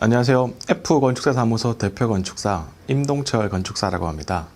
안녕하세요. F건축사 사무소 대표 건축사 임동철 건축사라고 합니다.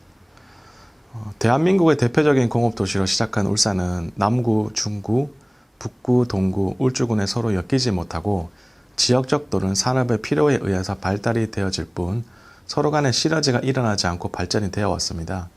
어, 대한민국의 대표적인 공업 도시로 시작한 울산은 남구, 중구, 북구, 동구, 울주군에 서로 엮이지 못하고 지역적 또는 산업의 필요에 의해서 발달이 되어질 뿐 서로 간의 시너지가 일어나지 않고 발전이 되어 왔습니다.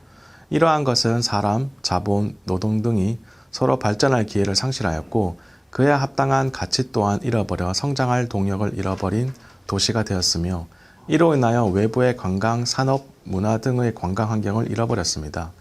이러한 것은 사람, 자본, 노동 등이 서로 발전할 기회를 상실하였고 그에 합당한 가치 또한 잃어버려 성장할 동력을 잃어버린 도시가 되었으며 이로 인하여 외부의 관광, 산업, 문화 등의 관광 환경을 잃어버렸습니다.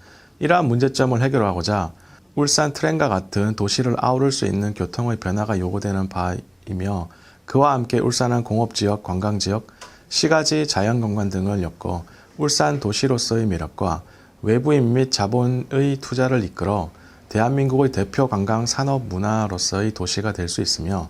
이러한 문제점을 해결하고자 울산 트렌과 같은 도시를 아우를 수 있는 교통의 변화가 요구되는 바이며 그와 함께 울산은 공업지역, 관광지역, 시가지, 자연경관 등을 엮어 울산 도시로서의 매력과 외부인 및 자본의 투자를 이끌어 대한민국의 대표 관광 산업 문화로서의 도시가 될 수 있으며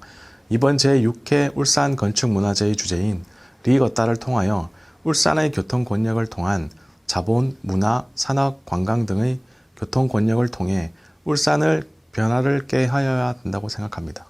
이번 제6회 울산 건축문화제의 주제인 리거따를 통하여 울산의 교통 권역을 통한 자본, 문화, 산업, 관광 등의 교통 권역을 통해 울산을 변화를 깨하여야 된다고 생각합니다.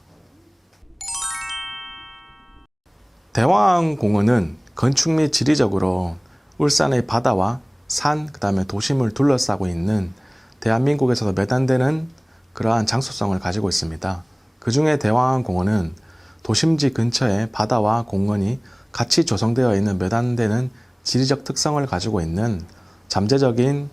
대왕공원은 건축 및 지리적으로 울산의 바다와 산, 그 다음에 도심을 둘러싸고 있는 대한민국에서도 몇안 되는 그러한 장소성을 가지고 있습니다. 그 중에 대왕공원은 도심지 근처에 바다와 공원이 같이 조성되어 있는 몇 안 되는 지리적 특성을 가지고 있는 잠재적인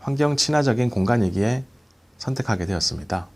환경 친화적인 공간이기에 선택하게 되었습니다.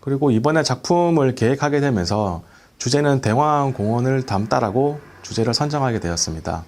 그리고 이번에 작품을 계획하게 되면서 주제는 대왕 공원을 담다라고 주제를 선정하게 되었습니다.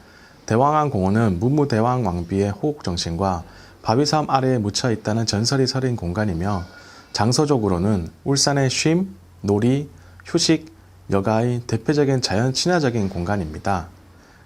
대왕항 공원은 문무대왕 왕비의 호국 정신과 바위섬 아래에 묻혀 있다는 전설이 서린 공간이며 장소적으로는 울산의 쉼, 놀이, 휴식, 여가의 대표적인 자연 친화적인 공간입니다.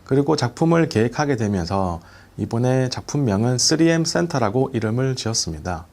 그리고 작품을 계획하게 되면서 이번에 작품명은 3M 센터라고 이름을 지었습니다.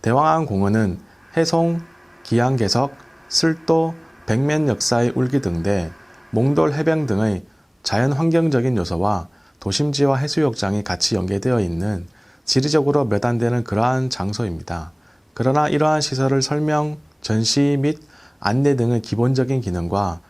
대왕항 공원은 해송, 기양개석, 슬도, 백면 역사의 울기 등대 몽돌 해변 등의 자연 환경적인 요소와 도심지와 해수욕장이 같이 연계되어 있는 지리적으로 몇 안 되는 그러한 장소입니다. 그러나 이러한 시설을 설명, 전시 및 안내 등의 기본적인 기능과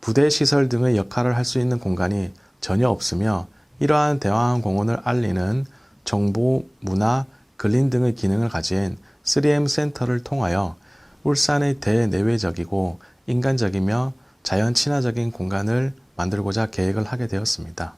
부대 시설 등의 역할을 할 수 있는 공간이 전혀 없으며 이러한 대왕 공원을 알리는 정보, 문화, 근린 등의 기능을 가진 3M 센터를 통하여 울산의 대내외적이고 인간적이며 자연 친화적인 공간을 만들고자 계획을 하게 되었습니다.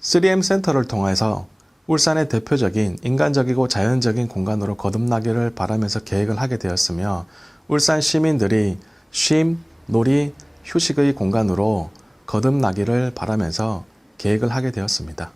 3M 센터를 통해서 울산의 대표적인 인간적이고 자연적인 공간으로 거듭나기를 바라면서 계획을 하게 되었으며 울산 시민들이 쉼, 놀이, 휴식의 공간으로 거듭나기를 바라면서 계획을 하게 되었습니다.